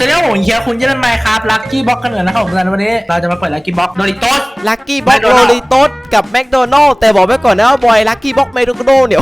สวัสดีครับผมเฮียคุณเยอรมันครับลัคกี้บ็อกกันเหนือนะครับผมวันนี้เราจะมาเปิดลัคกี้บ็อกโดริโต้ลักกี้บ็อกโร McDonald's ลิโตสกับแมคโดนัลล์แต่บอกไว้ก่อนนะว่าบอยลักกี้บ็อกแมคโดนัลล์เนี่ย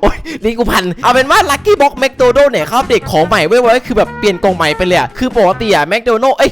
โอ้ยนี่กูพัน เอาเป็นว่าลักกี้บ็อกแมคโดนัลล์เนี่ยเขาอัปเด็กของใหม่ไว้ไว้คือแบบเปลี่ยนกล่องใหม่ไปเลยอะคือปกติอะแมคโดนัลล์เอ้ย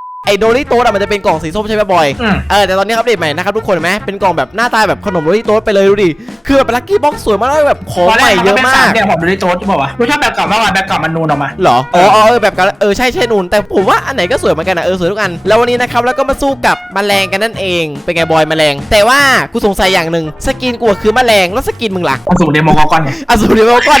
ไอโดริโตสอะมันจะเป็นกล่องสีส้มใช่ไหมบอย อืม เออแต่ตอนนี้เขาอัปเดตใหม่นะครับทุกคนเห็นไหมเป็นกล่องแบบหน้าตาแบบขนมโดริโตสไปเลยดูดิ คือแบบลักกี้บ็อกสวยมากแล้วแบบของตอนใหแรม่กเยอะมันมาเป็นสามกเนี่ยผมโดริโต้ที่บอกว่าถ้าแบบเก่ามากกว่าแบบเก่ามันนูนออกมา เหรออ๋ออ๋อเออแบบกันเออ ใช่ใช่นูน แต่ผมว่าอันไหนก็สวยเหมือนกันนะ เออ สวยทุกอัน แล้ววันนี้นะครับ แล้วก็มาสู้กับแมลงกันนั่นเอง เป็นไงบอยแมลง แต่ว่ากูสงสัยอย่างหนึ่งสกินกูอะคือแมลง แล้วสกินมึงล่ะ เอาสู่เดโมกอนเนี่ยอสูรเดเมลกอน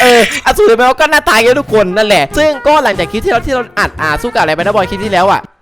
เอออสูรเดเมลกอนหน้าตายเยอะทุกคนนั่นแหละ ซึ่งก็หลังจากคลิปที่เราที่เราอัดอ่าสู้กับอะไรไปนะบอยคลิปที่แล้วอะช็อกโกแลต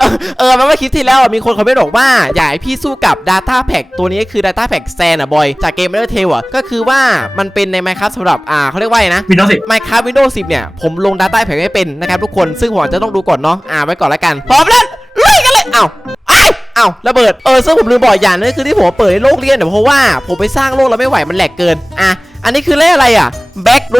เออเออแมันว่าคลิปที่แล้วอะมีคนคอมเมนต์บอกว่า อยากให้พี่สู้กับ Data Pack ตัวนี้คือ Data Pack แซนอะ บอย จากเกม Under Tale อะ ก็คือว่ามันเป็นใน Minecraft สำหรับ อ่าเขาเรียกว่าไงนะวินโดว์สิบ Minecraft Windows 10 เนี่ย ผมลง Data Pack ไม่เป็นนะครับทุกคนซึ่งผมอาจจะต้องดูก่อนเนาะอ่าไว้ก่อนแล้วกัน พร้อมแล้วลุยกันเลยเอ้าไอ้เอ้าระเบิดเออซึ่งผมลืมบอกอย่างนึงคือที่ผมเปิดในโลกเรียนเนี่ยเพราะว่าผมไปสร้างโลกแล้วไม่ไหวมันแหลกเกินอะอันนี้คือเลขอะไรอะแบ็คโร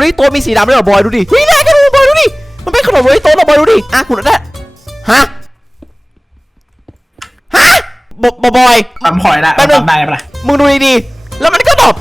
ลี่ตัวมีสีดำด้วยเหรอบอยดูดิเฮ้ยแลกกันดูบอยดูดิมันเป็นขนมโรลี่ตัวเหรอบอยดูดิอะคุณได้ ฮะ ฮะบบอบอยปั๊มคอยได้แป๊บนึงปั๊มได้ปะล่ะมึงดูดีๆแล้วมันก็ดรอป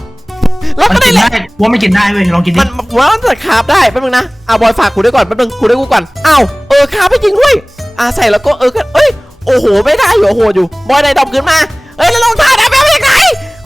แล้วมันก็ได้กินแหละได้ว่าไม่กินได้เว้ยลองกินดิมันผมว่ามันจะคาบได้แป๊บนึงนะอะบอยฝากกูด้วยก่อนแป๊บนึงกูด้วยกูก่อนอ้าวเออคาบไปจริงด้วยอะใส่แล้วก็เออก็เอ้ยโอ้โหไม่ได้อยู่โอ้โหอยู่บอยได้ดรอปขึ้นมาเอ้ยแล้วรองเท้าได้ไปเอามาจากไหน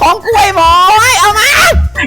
ของกูไอ้บอยเอามา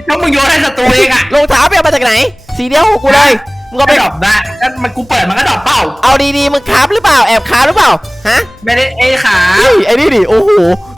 แล้วมึงโยนให้ศัตรูเองอะรองเท้าไปเอามาจากไหน สีเดียวของกูเลย มึงก็ไปไม่ดรอปได้แล้วมันกูเปิดมันก็ดรอปเปล่า เอาดีๆมึงคาบหรือเปล่าแอบคาบหรือเปล่าฮะไม่ได้เอ้ขาเฮ้ยไอ้นี่ดิโอ้โห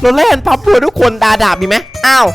เราเล่นพับเพื่อทุกคนดาดาบมีไหมอ้าว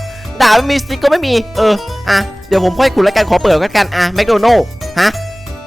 ดาบไม่มีสติ๊กก็ไม่มีเอออะเดี๋ยวผมค่อยขุดแล้วกันขอเปิดกันกันอะแมคโดนัลฮะ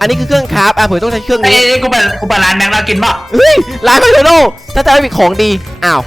อันนี้คือเครื่องคราฟอะผมต้องใช้เครื่องไอ้นี้นี่กูเปิดกูเปิดร้านแบงค์เรากินเปล่าเฮ้ยร้านแมคโดนัลถ้าจะไม่มีของดีอ้าว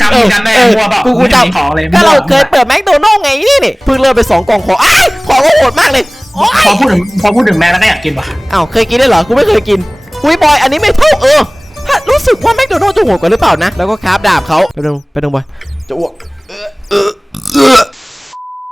จำเออจำได้เออมั่วเปล่ากูกูไม่ได้จำมีของเลยก็เรามั่วเคยเปิดแมคโดนัลไงนี่นี่เพิ่งเริ่มไปสองกล่องของอ้ายของก็โหดมากเลยโอ้ย พอพูดถึงพอพูดถึงแม่แล้วก็อยากกินว่ะอ้าวเคยกินได้เหรอกูไม่เคยกินอุ้ยบอยอันนี้ไม่เท่าเออถ้ารู้สึกว่าแมคโดนัลจะโหดกว่าหรือเปล่านะ แล้วก็คราฟดาบเขาไปดูไปดูบอยจะอ้วก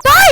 ได้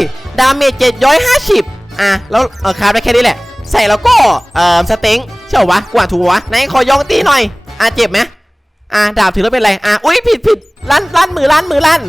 ดาเมจเจ็ดย้อยห้าสิบอะแล้วเออคราร์ได้แค่นี้แหละ ใส่แล้วก็เอ่อสเต็งใช่เหรอวะกว่าถูกวะไหนขอยองตีหน่อยอะเจ็บไหมอะดาบถือแล้วเป็นไรอะอุ้ยผิดผิดลั่นลั่นมือลั่นมือลั่น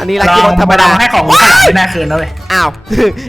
อะอันนี้ลักกี้บอลธรรมดาลองให้ของกูขนาดไม่น่าคืนนะเว้ยอ้าว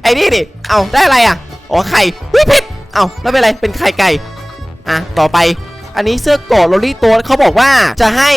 ไอ้นี่ดิเอาได้อะไรอะอ๋อไข่อุ้ยผิดเอาแล้วเป็นไรเป็นไข่ไก่อะต่อไป อันนี้เสื้อเกราะโรลลี่ตัวเขาบอกว่าจะให้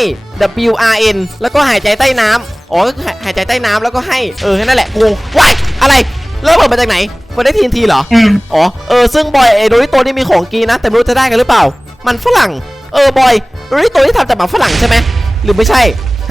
WRN แล้วก็หายใจใต้น้ำอ๋อก็คือหายใจใต้น้ำแล้วก็ให้เออแค่นั่นแหละงงว้ายอะไรเริ่มเปิดมาจากไหนมันได้ทีนทีเหรออืมอ๋อเออซึ่งบอยไอ้โรลลี่ตัวนี้มีของกีนะ แต่ไม่รู้จะได้กันหรือเปล่า มันฝรั่ง เออบอยโรลลี่ตัวที่ทำจากหมันฝรั่งใช่ไหมหรือไม่ใช่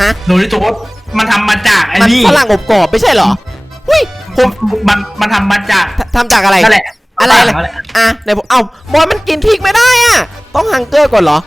ฮะโดริโต้ มันทำมาจากไอ้มันนี่ฝรั่งอบกรอบไม่ใช่เหรอหุ้ยผมมันมันทำมาจากททำจากอะไรนั่นแหละอะไรนั่นแหละอะไหนผมเอ้าบอยมันกินพริกไม่ได้อะต้องฮังเกอร์ก่อนเหรอ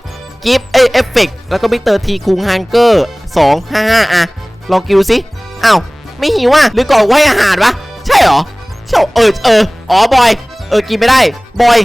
กิฟเอเอฟเฟกแล้วก็มิเตอร์ทีคุงฮังเกอร์สองห้าห้าอะลองกิวสิอ้าวไม่หิวอะหรือก่อนไว้อาหารวะใช่เหรอใช่เหรอเออเอออ๋อบอยเออกินไม่ได้บอย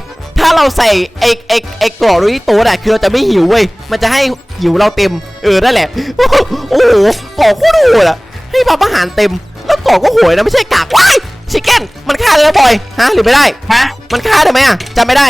ถ้าเราใส่ไอ้ไอ้ไอ้กรอบลุยโต๊ดอะคือเราจะไม่หิวเว้ย มันจะให้หิวเราเต็ม เออ นั่นแหละ โอ้โหโอ้โหกรอบโคตรโหดอะให้พับอาหารเต็ม แล้วกรอบก็โหยนะไม่ใช่กากว้ายชิคเก้น มันฆ่าเลยนะบอย ฮะ หรือไม่ได้ ฮะ มันฆ่าได้ไหมอะจำไม่ได้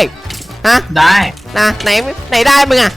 ฮะ ได้ นะไหนไหนได้มึงอะ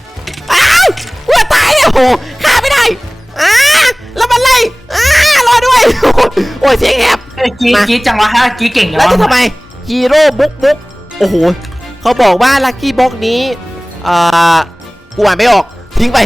อ้าวกลัวตายเนี่ยโอ้โหฆ่าไม่ได้อ้าแล้วมันไล่อ้ารอด้วย โอ้ยเสียงแหบเอ้ยกี้มากี้จังวะฮะกี้เก่งจังแล้ววะจะทำไมฮีโร่บุ๊กบุ๊กโอ้โห เขาบอกว่าลัคกี้บ็อกนี้อ่ากูอ่านไม่ออกทิ้งไป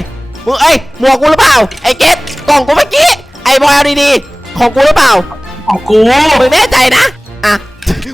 มึงเอ้ยหมวกกูหรือเปล่าไอ้เกตกล่องกูเมื่อกี้ไอ้บอยเอาดีๆของกูหรือเปล่าของกูมึงแน่ใจนะอะ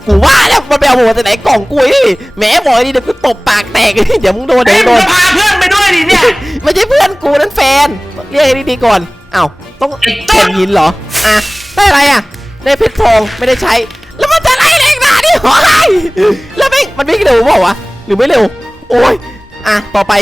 กูว่าแล้วมันไปเอาหมวกจากไหนกล่องกูนี่แหมบอกดีเดี๋ยวกูตบปากแตกเดี๋ยวมึงโดนเดี๋เฮ้ยยวมึมึงงโดนจะพาเพื่อนไปด้วยดิเนี่ยไม่ใช่เพื่อนกูนั่นแฟนเรียกให้ดีๆก่อนอ้าวต้องไอ้ตุ๊ดแข่งหินเหรออะได้อะไรอะได้เพชรทองไม่ได้ใช้ โอ้ยแล้วไม่มันวิ่งเร็วเปล่าวะหรือไม่เร็ว โอ้ยอะต่อไป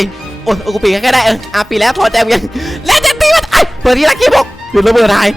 โอ้ยเออกูปีแค่ได้เอออะปีแล้วพอใจยังแล้วจะตีมันไอ้ยเปิดที่ลักกี้บอกหรือระเบิดหาย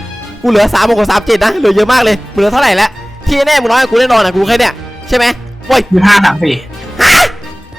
กูเหลือสามกว่าสามเจ็ดนะเหลือเยอะมากเลยมึงเหลือเท่าไหร่แล้วที่แน่มึงน้อยกว่ากูแน่นอนอะกูแค่เนี่ยใช่ไหมโอ้ยยี่ห้าสามสี่ฮะ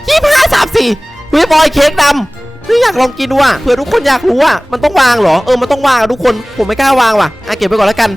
ยี่ห้าสามสี่วิบอยเค้กดำนี่อยากลองกินดูอะเผื่อทุกคนอยากรู้อะมันต้องวางเหรอเออมันต้องวางอะทุกคนผมไม่กล้าวางว่ะอะเก็บไปก่อนแล้วกัน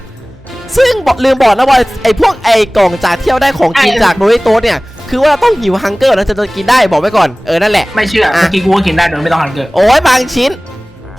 ซึ่งบอกลืมบอกนะว่าไอ้พวกไอ้กล่องจากเที่ยวได้ของกินจากโดยโต๊ดเนี่ยคือว่าต้องหิวฮังเกอร์แล้วจะจะกินได้บอกไว้ก่อนเออนั่นแหละไม่เชื่ออะเมื่อกี้กูก็กินได้โดยไม่ต้องหันเกิดโอ้ยบางชิ้น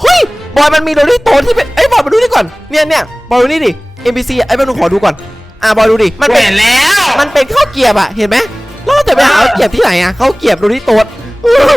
เฮ้ยบอยมันมีโดริโตที่เป็นเอ้ยบอยมาดูนี่ก่อนเนี่ยเนี่ยบอยดูนี่ดิ NPC ไอ้ยบอยดูขอดูก่อนอะบอยดูดิมันกูเป็นเห็นแล้วมันเป็นข้าวเกรียบอะเห็นไหมแล้วเราจะไปหาข้าวเกรียบที่ไหนอะข้าวเกรียบโดริโตด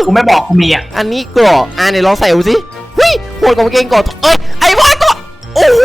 กูไม่บอกกูมีอะอันนี้กรอกอะเนี่ยลองใส่ดูสิเฮ้ยโหดกว่าเกงก่อนเอ้ยไอ้บอยก็โอ้โห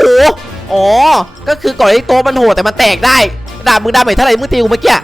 อ๋อ ก็คือก่อนไอ้โต๊ะมันโหดแต่มันแตกได้ดาบมือดาบใหม่เท่าไหร่มือตีกูเมื่อกี้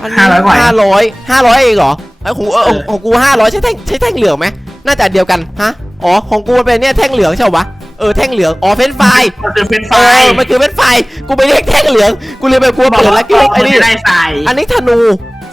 อันนี้ห้าร้อยกว่า ห้าร้อยห้าร้อยเองเหรอไอ้ของเออของของกูห้าร้อยใช้แท่งใช้แท่งเหลืองไหมน่าจะอันเดียวกันฮะอ๋อของกูมันเป็นเนี่ยแท่งเหลืองใช่ปะวะเออแท่งเหลืองอ๋อเฟรนช์ไฟรายมันคือเป็นไฟเออมันคือเฟรนช์ไฟรายกูไปเรียกแท่งเหลืองกูเลยไปกลัวบอกเปิดว่าแล้วก็ไอ้มันนี่จะได้ไฟอันนี้ธนู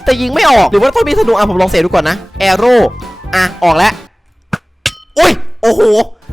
แต่ยิงไม่ออกหรือว่าต้องมีธนูอะผมลองเสกดูก่อนนะแอโร่อะออกแล้วอุ้ยโอ้โห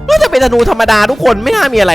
น่าจะเป็นธนูธรรมดาทุกคนไม่น่ามีอะไร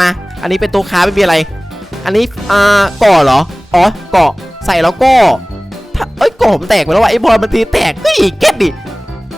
มา อันนี้เป็นตัวค้าไม่มีอะไร อันนี้อ่าก่อเหรอ อ๋อก่อใส่แล้วก็ถ้าเอ้ยก่อผมแตกไปแล้วว่ะไอ้บอลมันตีแตกเฮ้ยเก็ตดิ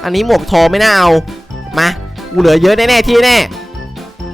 อันนี้หมวกทองไม่น่าเอา มากูเหลือเยอะแน่ๆที่แน่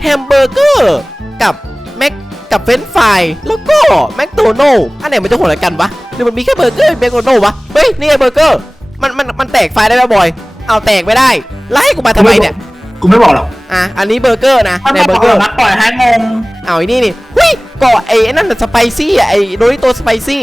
แฮมเบอร์เกอร์กับแม็กกับเฟรนช์ฟรายแล้วก็แมคโดนัลล์อันไหนมันจะโหดกว่ากันวะหรือมันมีแค่เบอร์เกอร์แมคโดนัลล์วะ เฮ้ยนี่ไงเบอร์เกอร์มันมันมันแตกไฟล์ได้ไหมบอย เอาแตกไม่ได้แล้วให้กูมาทำไมเนี่ย กูไม่บอกหรอก อะอันนี้เบอร์เกอร์นะถ้าในมาเบบออร์กเกอร์นักปล่อยให้งง เอาไอ้นี่นี่เฮ้ยก่อไอ้ไอ้นั่นสไปซี่อะไอ้โดริโตสไปซี่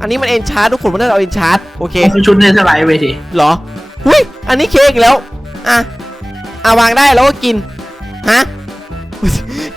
อันนี้มันเอนชาร์ทุกคนมันน่าจะเอาเอนชาร์โอเคคือชุดเนเธอร์ไลท์เวทีเหรอเฮ้ยอันนี้เค้กอีกแล้วอะอะวางได้แล้วก็กินฮะ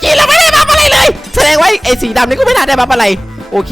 กินแล้วไม่ได้บัฟอะไรเลย แสดงว่าไอ้สีดำนี่ก็ไม่น่าได้บัฟอะไร โอเค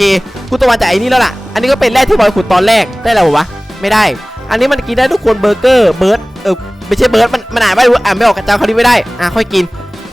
กูต้องมาจากไอ้นี่แล้วล่ะ อันนี้ก็เป็นแรกที่บอยขุดตอนแรกได้แล้ววะไม่ได้ อันนี้มันกินได้ทุกคนเบอร์เกอร์เบิร์ดเออไม่ใช่เบิร์ดมันมันอ่านไม่รู้อ่านไม่ออกจำคำนี้ไม่ได้อะค่อยกิน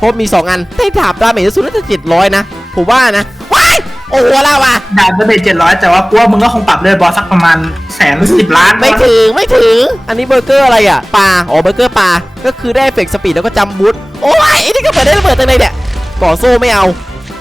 เพราะมีสองอันได้ถาบดาเมจสูงน่าจะเจ็ดร้อยนะ ผมว่านะว้ายโอ้โหแล้วว่ะดาบจะเป็นเจ็ดร้อยแต่ว่ากูว่ามึงก็คงปรับเลยบอสสักประมาณแสนสิบล้านไม่ถึงไม่ถึง อันนี้เบอร์เกอร์อะไรอะปลาอ๋อเบอร์เกอร์ปลาก็คือได้เอฟเฟกต์สปีดแล้วก็จำบูทโอ้ยไอ้นี่ก็เปิดได้ระเบิดจังเลยเนี่ยก่อโซ่ไม่เอา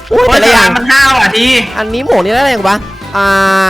โอ้ยโอ้แต่ยละอย่างมันห้าวอะทีอันนี้หมวกนี่ได้แรงปะอ่า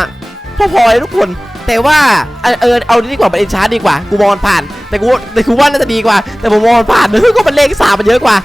พอๆเลยทุกคนแต่ว่าเออเออเอาดีกว่าเป็นเอนชาร์ดีกว่า กูมองมันผ่าน แต่กูแต่กูว่าน่าจะดีกว่า แต่ผมมองมันผ่านเนอะก็มันเลขสามมันเยอะกว่า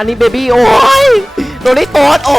อันนี้เบบี้โอ้ยโดนได้โตดโอ้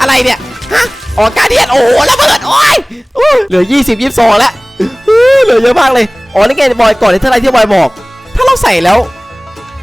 อะไรเนี่ยฮะอ๋อการเดียนโอ้ระเบิดโอ้ยโอ้ยเหลือ 20 22แล้วอื้อเหลือเยอะมากเลยอ๋อนี่ไงบอยก่อนในเท่าไรที่บอยบอก ถ้าเราใส่แล้ว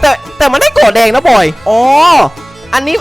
แต่แต่มันได้กอดแดงนะบอยอ๋ออันนี้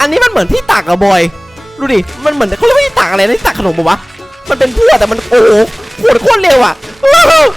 อันนี้มันเหมือนที่ตักอะบอยดูดิมันเหมือนเขาเรียกว่าที่ตักอะไรนะที่ตักขนมปะวะมันเป็นเพื่อแต่มันโอ้โหโคตรโคตรเร็วอะ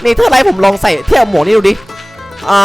นี่เธอไรผมลองใส่เที่ยวหมวกนี่ดูดิ อ่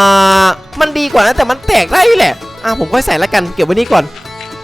ามันดีกว่านะแต่มันแตกได้แหละอ่าผมค่อยใส่ละกันเก็บไว้นี่ก่อน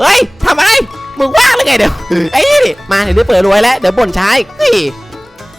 เฮ้ยทำอะไรมึงว่างหรือไงเดี๋ยวไอ้นี่มาเดี๋ยวได้เปิดรวยแล้วเดี๋ยวบ่นใช้เฮ้ย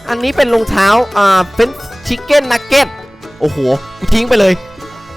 อันนี้เป็นรองเท้าอ่าเป็นชิคเก้นนักเก็ตโอ้โหกูทิ้งไปเลย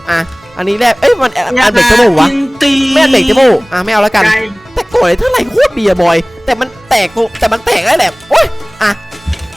อะอันนี้แรกเอ้ยมันอันเบรกเจอร์วะตีไม่อันเบรกเจอร์อะไม่เอาละกันไกลแต่ก่อนเท่าไหร่โคตรเบียร์บอย แต่มันแตกตรงแต่มันแตกได้แหละโอ้ยอะ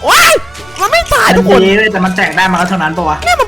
ว้ายมันไม่ตายทุกคนมัดีเลยแต่มันแจกได้มาก็เท่านั้นปะวะแม่มัน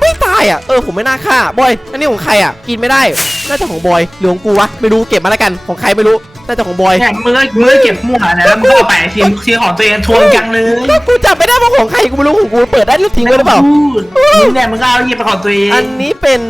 ไม่ตาย อะเออผมไม่น่าฆ่าบอยอันนี้ของใครอะกินไม่ได้น่าจะของบอยหรือของกูวะไม่รู้เก็บมาแล้วกันของใครไม่รู้น่าจะของบอยเนี่ยมึงก็มึงก็เก็บมั่วนะแล้วมึงก็เอาไปทีมทีมของตัวเองทวงจังเลยก็กูจับไม่ได้ว่าของใครกูไม่รู้ของกูเปิดได้หรือทิ้งไว้หรือเปล่าพูดมึงเนี่ยมึงก็เอาหยิบไปของตัวเองอันนี้เป็น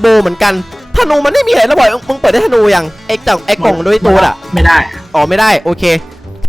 โบเหมือนกันธนูมันไม่มีอะไรแล้วบอยมึงเปิดได้ธนูยังไอ้กล่องไอ้กล่องด้วยตัวอะไม่ได้อ๋อไม่ได้โอเค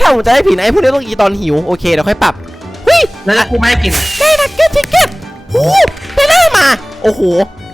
ถ้าผมจะให้ผิดนะไอ้พวกนี้ต้องกีตอนหิวโอเคเดี๋ยวค่อยปรับเฮ้ยแล้วถ้ากูไม่ให้กินอะได้นักเก็ตทิกเก็ตหูได้ได้ มาโอ้โห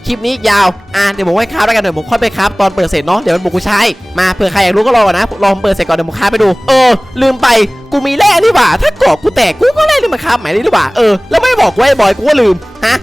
คลิปนี้ยาว อะเดี๋ยวผมไว้คราฟแล้วกันเดี๋ยวผมค่อยไปคราฟตอนเปิดเสร็จเนาะ เดี๋ยวมันบุกกูใช้ มาเผื่อใครอยากรู้ก็รอก่อนนะลองเปิดเสร็จก่อนเดี๋ยวผมคราฟไปดู เออ ลืมไป กูมีแร่นี่หว่า ถ้ากรอกกูแตกกูก็แร่นี่มาคราฟใหม่ได้หรือเปล่า เออ แล้วไม่บอกกูไอ้บอยกูก็ลืม ฮะ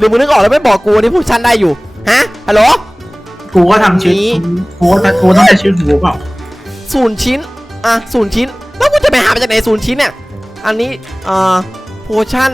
ลืมมึงนึกออกแล้วไม่บอกกูอันนี่พูดชั้นได้อยู่ ฮะ ฮัลโหล กูก็ทำชื่อนี่กูก็กูต้องใช้ชื่อกูเปล่าศูนย์ชิ้น อะศูนย์ชิ้น แล้วกูจะไปหามาจากไหนศูนย์ชิ้นเนี่ย อันนี้อ่าโพชั่น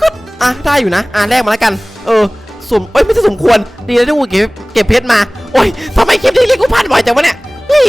ก็ อะ ได้อยู่นะ อะแลกมาแล้วกัน เออสมเอ้ยไม่ใช่สมควรดีนะที่กูเก็บเก็บเพชรมาโอ้ยทำไมคลิปนี้เรียกกูพันบ่อยจังวะเนี่ยเฮ้ย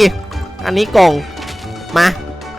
อันนี้กล่องมา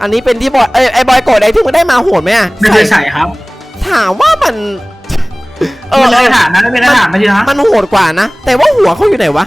อันนี้เป็นที่บอยเอ้ยไอ้บอยกดไอ้ที่มึงได้มาโหดไหมอะไม่เคยใส่ครับ ถามว่ามันเออไม่เอได้อถามนะไม่ได้ถามไม่ใช่นะมันโหดกว่านะ แต่ว่าหัวเขาอยู่ไหนวะ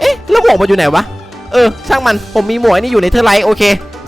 เอ๊ะแล้วหมวกมันอยู่ไหนวะเออช่างมันผมมีหมวกไอ้นี่อยู่ในเทอร์ไลท์โอเค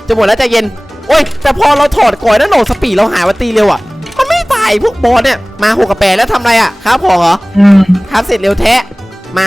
จะหมดแล้วใจเย็นโอ้ยแต่พอเราถอดก่อนนั่นโหนสปีดเราหายว่าตีเร็วอะมัน ไม่ตายพวกบอสเนี่ยมาหกกับแปดแล้วทำอะไรอะครับของเหรออืมครับเสร็จเร็วแท้มา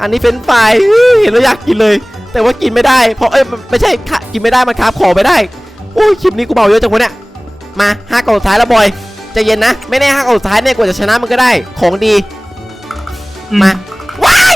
อันนี้เฟรนช์ฟรายอื้อเห็นแล้วอยากกินเลย แต่ว่ากินไม่ได้เพราะเอ้ยมันไม่ใช่ค่ะกินไม่ได้มันคาบของไม่ได้โอ้ยคลิปนี้กูเบาเยอะจังวะเนี่ยมาห้ากล่องสุดท้ายแล้วบอยใจเย็นนะไม่แน่ห้ากล่องสุดท้ายเนี่ยกว่าจะชนะมันก็ได้ของดี มา ว้าย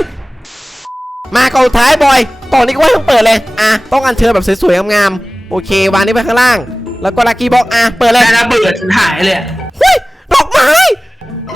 มากล่องสุดท้ายบอยกล่องนี้ก็ว่าต้องเปิดเลย อะ ต้องอัญเชิญแบบสวยๆงามๆ โอเค วางนี้ไปข้างล่าง แล้วก็ลักกี้บ็อกอะ เปิดเลย แต่ระเบิดฉันหายเลยอะ เฮ้ยดอกไม้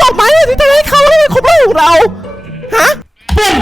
ดอกไม้เนี่ยที่จะให้เขาแล้วเป็นครบรอบของเราฮะปุ้ม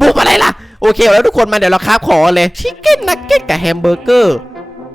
บุกอะไรล่ะ โอเคแล้วทุกคนมาเดี๋ยวเราคาฟของเลยชิคเก้นนักเก็ตกับแฮมเบอร์เกอร์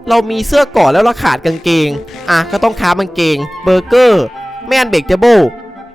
เรามีเสื้อก่อนแล้วเราขาดกางเกง อะก็ต้องคราฟกางเกงเบอร์เกอร์ไม่นเบรกเจเบิล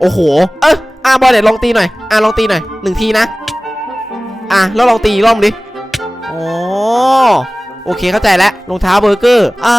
โอ้โห เอออะบอลเดี๋ยวลองตีหน่อยอะลองตีหน่อยหนึ่งทีนะ อะแล้วลองตีรอบดิอ๋อโอเคเข้าใจแล้วรองเท้าเบอร์เกอร์อ่า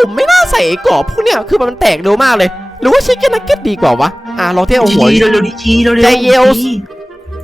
ผมไม่น่าใส่ไอ้กรอบพวกเนี้ยคือมันแตกเร็วมากเลย หรือว่าชิคเก้นนักเก็ตดีกว่าวะอะลองเทียบเอาหัว ชี้เร็วๆดิชี้เร็วๆใจเย็วชี้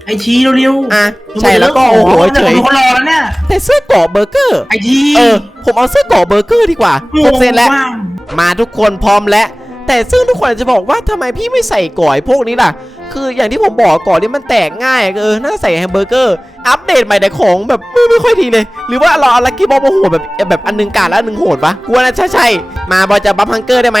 ไอชี้เร็วๆอะใช่แล้วก็โอ้โหเฉยดี๋วคนรอแล้วเนี่ย แต่เสื้อเกราะเบอร์เกอร์ไอชี้เออผมเอาเสื้อเกราะเบอร์เกอร์ดีกว่าครบเซตแล้วว่างมาทุกคนพร้อมแล้ว แต่ซึ่งทุกคนอาจจะบอกว่าทำไมพี่ไม่ใส่ก่อยพวกนี้ล่ะ คืออย่างที่ผมบอกก่อนนี่มันแตกง่ายเออน่าใส่แฮมเบอร์เกอร์อัปเดตใหม่แต่ของแบบไม่ไม่ค่อยดีเลย หรือว่าเราเอาลักกี้บอลมาโหดแบบแบบอันหนึงกาดแล้วอันหนึงโหดปะกลัวนะใช่ใช่ๆมาบอลจะบัฟฮังเกอร์ได้ไหม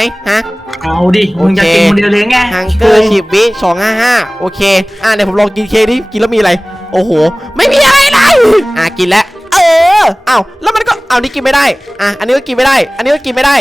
ฮะเอาดิมึงจะกินคนเดียวเลยไงฮังเกอร์สิบวิสองห้าห้าโอเค อะเดี๋ยวผมลองกินเค้กดิกินแล้วมีอะไร โอ้โห ไม่มีอะไรเลยอะกินแล้วเอออ้าวแล้วมันก็เอานี่กินไม่ได้อะอันนี้ก็กินไม่ได้ อันนี้ก็กินไม่ได้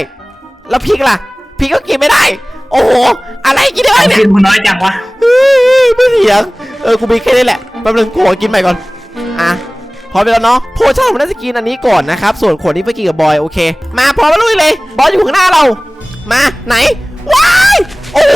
แล้วพริกล่ะ พริกก็กินไม่ได้ โอ้โห อะไรกินได้ไอเนี่ยกินมึงน้อยจังวะเฮ้ยไม่เถียงเออกูมีแค่นี้แหละแป๊บนึงกูขอกินใหม่ก่อน อะพร้อมไปแล้วเนาะโพชั่นผมน่าจะกินอันนี้ก่อนนะครับส่วนขวดนี้ไปกินกับบอยโอเค มาพร้อมแล้วลุยเลย บอยอยู่ข้างหน้าเรา มาไหนว้ายโอ้โห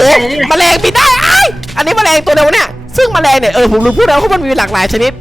แมลงบินได้ไอ้ายอันนี้แมลงตัวเดียวเนี่ยซึ่งแมลงเนี่ยเออผมลืมพูดแล้วว่ามันมีหลากหลายชนิด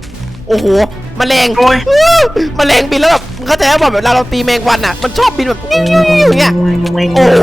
โอ้โห แมลงโอ้ยอื้อแมลงบินแล้วแบบมึงเข้าใจว่าแบบเวลาเราตีแมงวันอะ มันชอบบินแบบอย่างเงี้ย โอ้โห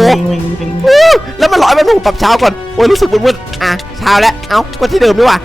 อู้แล้วมันลอยไปผมปรับเช้าก่อน โอ้ยรู้สึกมึนๆอะเช้าแล้ว เอ้าก็ที่เดิมดีกว่า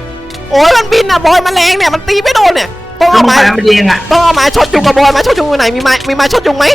โอ้ยมันบินอะบอยแมลงเนี่ยมันตีไม่โดนเนี่ย ต้องต้อเอางไม้มามันเองอะต้องเอาไม้ช็อตยุงกับบอยไม้ช็อตยุงอยู่ไหน มีไม้ มีไม้ช็อตยุงไหม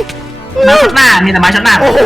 น้ำช็อตหน้ามีแต่ไม้ช็อตหน้าโอ้โห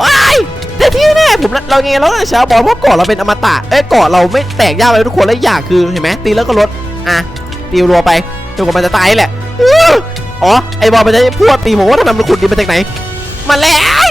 ไอ้ายแต่ที่แน่ผมเราไงเราเช้าบอลเพราะเกาะเราเป็นอมตะ เอ้ยเกาะเราไม่แตกยากเลยทุกคนและอีกอย่างคือเห็นไหมตีแล้วก็ลด อะตีรัวไปจน กว่ามันจะตายแหละอื้ออ๋อไอ้บอลมันจะพูดตีผมว่าทำไมมันขุดดินมาจากไหนมาแล้ว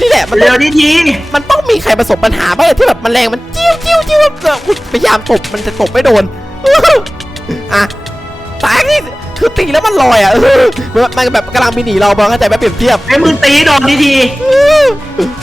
นี่แหละมันเร็วดิทีมันต้องมีใครประสบปัญหาบ้างที่แบบมันแรงมันจิ้วจิ้วจิ้วเอออุ๊ยพยายามตบมันจะตบไม่โดนอื้ออะตายนี่คือตีแล้วมันลอยอะเออมันมันแบบกำลังบินหนีเราบอลเข้าใจไหมเปรียบเทียบไอ้มึงตีโดนดิทีอื้อ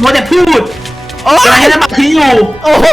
มัวแต่พูดโอ้กำลังยให้สมาธิอยู่โอ้โห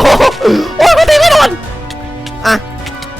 โอ้ยมันตีไม่โดนอะ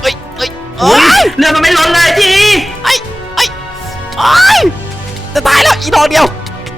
เอ้ยเอ้ยเอ้โอ้ยยเรือมันไม่ล้นเลย อีกดอกเดียว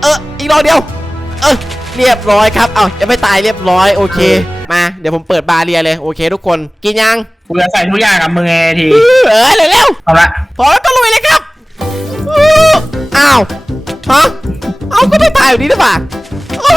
เออ อีกดอกเดียว เออ เรียบร้อยครับ เอ้ายังไม่ตายเรียบร้อย โอเค มา เดี๋ยวผมเปิดบาเรียเลย โอเค ทุกคน กินยัง กูจะใส่ทุกอย่างกับมึงไงที เออเร็วเอาละๆพอแล้วก็ลุยเลยครับอื้ออ้าว ฮะ เอาก็ไม่ตายอยู่ดีหรือเปล่าโอ้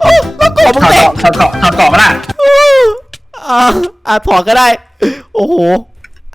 โอ้แล้วโกรธมึงถอดเตะ เกาะถอดเกาะถอดเกาะมาละอ่าอ่าถอดก็ได้ โอ้โห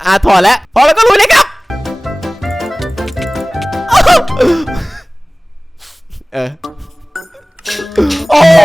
อ่าถอดแล้วพอแล้วก็ลุยเลยครับ เออ โอ้โห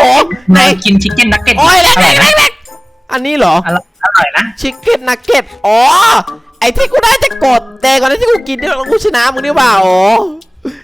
ไหนนายกินชิคเก้นนักเก็ตโอ้ยแรกอแรร่อยกแรนะกแรกอันนี้เหรอ อร่อยอร่อยนะ ชิคเก้นนักเก็ต อ๋อ ไอที่กูได้จะกด แต่ก่อนที่กูกินที่เรากูชนะมึงนี่หว่าอ๋อ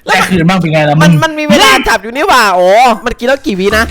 แล้วแต่มันคืนบ้างเป็นไงล่ะมันงมันมีเวลาจับอยู่นี่หว่าอ๋อมันกินแล้วกี่วินะ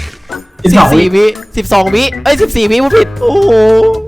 12วิวิ สิบสองวิ เอ้ยสิบสี่วิพูดผิด โอ้โห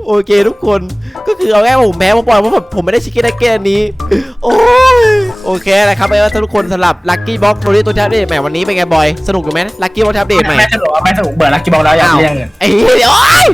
โอเคทุกคน ก็ คือเอาแค่ผมแพ้ผมปล่อยเพราะแบบผมไม่ได้ชิคเก้นนักเก็ตอันนี้ โอ้ยโอเคนะครับไปว่าทุกคนสำหรับลัคกี้บ็อกโรดี้ตัวที่อัปเดตใหม่วันนี้เป็นไงบอย สนุกอยู่ไหมลัคกี้บ็อกที่อัปเดตใหม่ไม่สนุกไม่สนุกเบื่อลักกี้บอลแล้วอยากอ้าวเลี้ยงเงินไอ้เหี้ยโอ้ย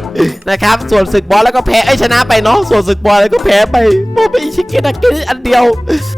นะครับส่วนศึกบอลแล้วก็แพ้ไอ้ยชนะไปเนาะส่วนศึกบอลแล้วก็แพ้ไปเพราะไปชิคเก้นนักเก็ตอันเดียว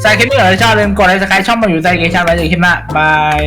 ใส่คลิปนี้เหรอชอบลืมกดไลค์สกายช่องมาอยู่ใจเกมชาไว้เจอกันคลิปหน้าบาย